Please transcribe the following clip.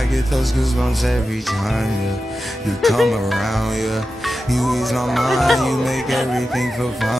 I get those goosebumps every time, yeah. You come around, yeah. You ease my mind, you make everything feel fine.